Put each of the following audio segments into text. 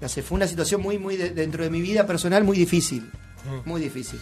Fue una situación muy, muy de- dentro de mi vida personal muy difícil, muy difícil.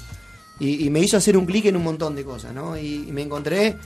Y, y me hizo hacer un clic en un montón de cosas, ¿no? Y, y me encontré,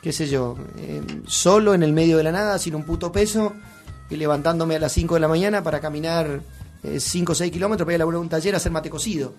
qué sé yo, eh, solo en el medio de la nada, sin un puto peso, y levantándome a las 5 de la mañana para caminar 5 o 6 kilómetros para ir a laburar un taller a hacer mate cocido.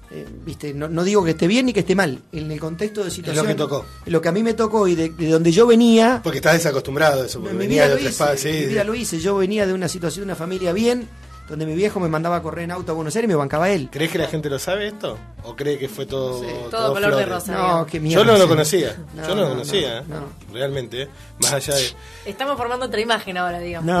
Eh, Viste, no, no digo que esté bien ni que esté mal, en el contexto de situación. que tocó. Lo que a mí me tocó y de, de donde yo venía, Porque estás desacostumbrado de eso. porque mi venía de lo otra hice, espada, sí, mi vida lo hice. Yo venía de una situación, de una familia bien, donde mi viejo me mandaba a correr en auto a Buenos Aires y me bancaba él. ¿Crees que la gente lo sabe esto? ¿O cree que fue todo, Todo color de rosa. No, qué mierda. Yo no lo conocía. No, Yo no, lo conocía, ¿eh? no. realmente. ¿eh? Más allá de. Estamos formando otra imagen ahora, digamos. No,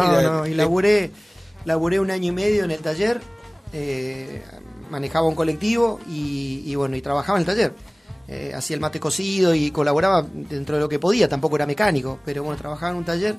Mira, no, y eh, laburé, laburé un año y medio en el taller, eh, manejaba un colectivo y, bueno, y trabajaba en el taller. Eh, hacía el mate cocido y colaboraba dentro de lo que podía, tampoco era mecánico, pero bueno, trabajaba en un taller.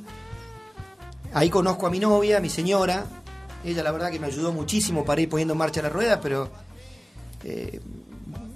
Ahí conozco a mi novia, a mi señora. Ella la verdad que me ayudó muchísimo para ir poniendo en marcha la rueda, pero eh,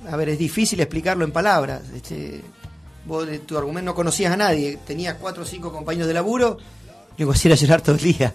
a ver, es difícil explicarlo en palabras. Este, vos de tu argumento no conocías a nadie, tenías cuatro o cinco compañeros de laburo, yo quisiera llorar todo el día.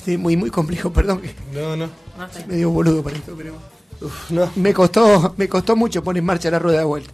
Este, muy, muy complejo, perdón, que No, no. Soy medio boludo para esto, pero Uf, no. me costó, me costó mucho poner en marcha la rueda de vuelta.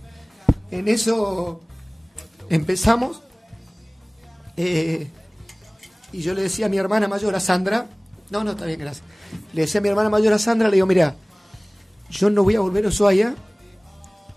En eso empezamos eh, y yo le decía a mi hermana mayor, a Sandra, no, no, está bien, gracias. Le decía a mi hermana mayor, a Sandra, le digo, mira, yo no voy a volver a Ushuaia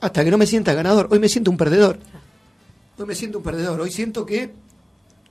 hasta que no me sienta ganador. Hoy me siento un perdedor. Hoy me siento un perdedor. Hoy siento que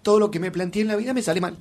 todo lo que me planteé en la vida me sale mal.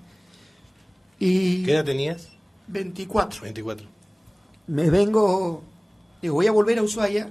Y ¿Qué edad tenías? 24 24. me vengo, digo, voy a volver a Ushuaia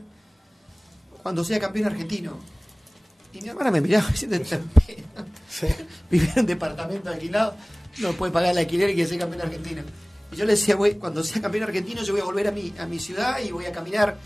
cuando sea campeón argentino. Y mi hermana me miraba diciendo, "Este Sí. vive en un departamento alquilado, no puede pagar el alquiler y quiere ser campeón argentino. Y yo le decía, "Voy- cuando sea campeón argentino yo voy a volver a mi, a mi ciudad y voy a caminar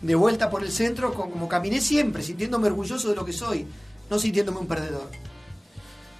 de vuelta por el centro con- como caminé siempre, sintiéndome orgulloso de lo que soy, no sintiéndome un perdedor.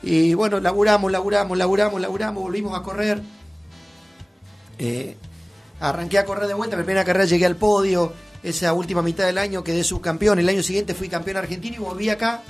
Y bueno, laburamos, laburamos, laburamos, laburamos, volvimos a correr. Eh, arranqué a correr de vuelta, mi primera carrera llegué al podio, esa última mitad del año quedé subcampeón, el año siguiente fui campeón argentino y volví acá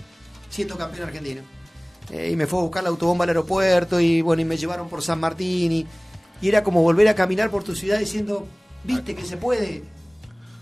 siendo campeón argentino. Eh, y me fue a buscar la autobomba al aeropuerto y bueno, y me llevaron por San Martín y, y era como volver a caminar por tu ciudad diciendo, viste que se puede,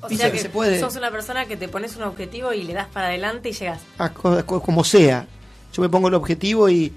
O viste sea que que se puede. sos una persona que te pones un objetivo y le das para adelante y llegas. a co- a co- como sea. Yo me pongo el objetivo y,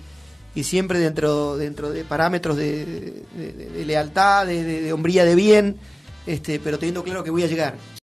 y siempre dentro, dentro de parámetros de, de- de- lealtad, de hombría de bien, este, pero teniendo claro que voy a llegar.